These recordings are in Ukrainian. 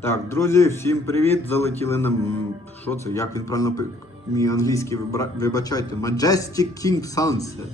Так, друзі, всім привіт! Залетіли на. Що це? Як він правильно мій англійський вибачайте? Majestic King Sunset.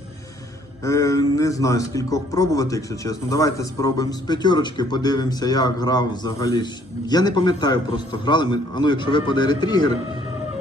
Е, не знаю скількох пробувати, якщо чесно. Давайте спробуємо з п'ятерочки, подивимося, як грав взагалі. Я не пам'ятаю, просто грали ми. А ну, якщо випаде ретригер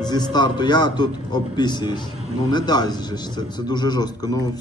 зі старту, я тут обпісююсь. Ну не дасть же ж, це, це дуже жорстко. Ну,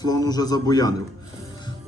слон уже забуянив.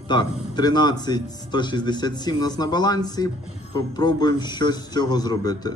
Так, 13 167 у нас на балансі. Попробуємо щось з цього зробити.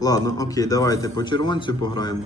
Ладно, окей, давайте по червонцю пограємо.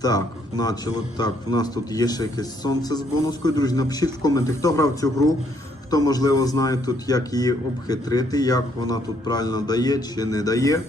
Так, начало. Так, у нас тут є ще якесь сонце з бонускою. Друзі, напишіть в коменти, хто грав цю гру, хто, можливо, знає тут, як її обхитрити, як вона тут правильно дає чи не дає.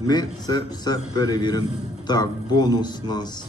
Ми це все перевіримо. Так, бонус у нас.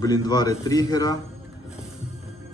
Блін, два ретригера.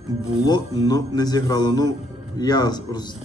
Було, але не зіграло. Ну, я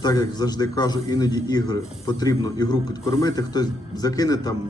так як завжди кажу, іноді ігри потрібно ігру підкормити. Хтось закине там,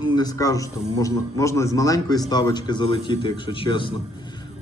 ну не скажу, що там можна, можна з маленької ставочки залетіти, якщо чесно.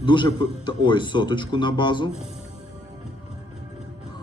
Дуже ой, соточку на базу.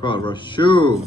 Хорошо.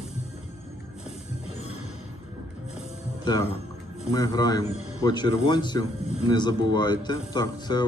Так, ми граємо по червонцю, не забувайте. Так, це.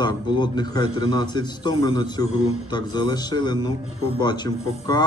Так, було нехай 13-100 ми на цю гру так залишили. Ну, побачимо. Поки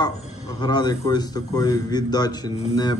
гра якоїсь такої віддачі не.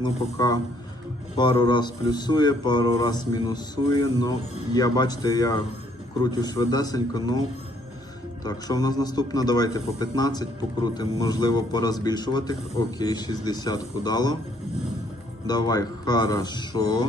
Ну, поки пару раз плюсує, пару раз мінусує. Ну, я бачите, я крутю швидесенько. Ну, так, що в нас наступне? Давайте по 15 покрутимо. Можливо, пора збільшувати. Окей, 60 дало. Давай, хорошо.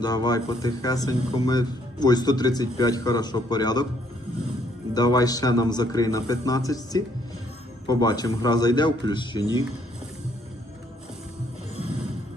Давай потихесенько ми. Ой, 135, хорошо, порядок. Давай ще нам закрий на 15. Побачимо, гра зайде в плюс чи ні.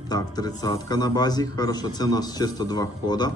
Так, 30 на базі. Хорошо, це у нас чисто два хода.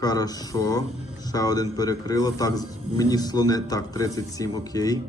Хорошо. Ще один перекрило. Так, мені слони. Так, 37, окей.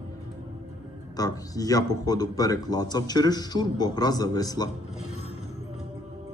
Так, я походу переклацав через щур, бо гра зависла.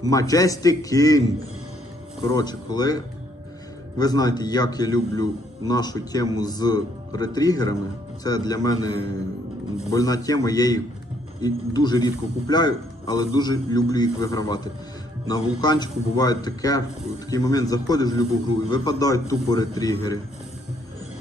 Majestic King. Коротше, коли ви знаєте, як я люблю нашу тему з ретригерами, це для мене больна тема, я їх дуже рідко купляю, але дуже люблю їх вигравати. На вулканчику буває таке, в такий момент заходиш в любу гру і випадають тупо ретригери.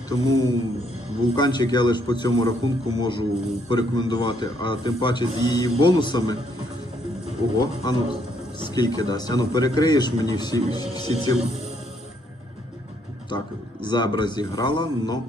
Тому вулканчик я лише по цьому рахунку можу порекомендувати, а тим паче з її бонусами. Ого, а ну скільки дасть? А ну перекриєш мені всі, всі ці. Так, зебра зіграла, но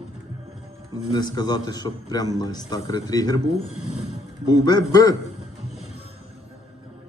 не сказати, що прям найс. Так, ретригер був. Був би Б.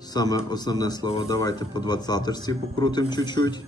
Саме основне слово, давайте по 20 покрутимо чуть-чуть.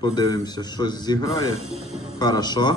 Подивимося, щось зіграє. Хорошо.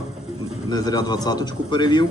Не зря двадцяточку перевів.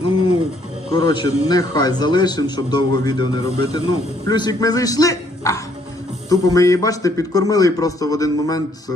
Ну, коротше, нехай залишимо, щоб довго відео не робити. Ну, плюсик ми зайшли. А! Тупо ми її, бачите, підкормили і просто в один момент е,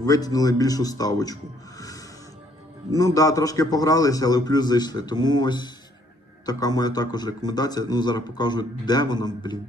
витягнули більшу ставочку. Ну да, трошки погралися, але в плюс зайшли. Тому ось така моя також рекомендація. Ну, зараз покажу, де вона, блін.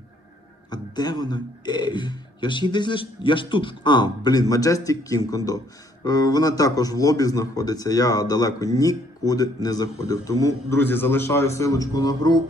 А де вона? Ей, я ж її десь лиш. Я ж тут. А, блін, Majestic King Кондо. Е, Вона також в лобі знаходиться. Я далеко нікуди не заходив. Тому, друзі, залишаю силочку на гру.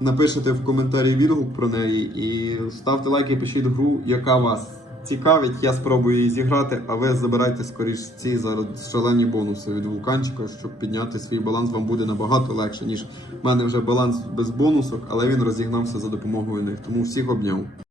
Напишете в коментарі відгук про неї і ставте лайки, пишіть гру, яка вас цікавить. Я спробую її зіграти, а ви забирайте скоріш ці зараз шалені бонуси від вулканчика, щоб підняти свій баланс. Вам буде набагато легше, ніж в мене вже баланс без бонусок, але він розігнався за допомогою них. Тому всіх обняв.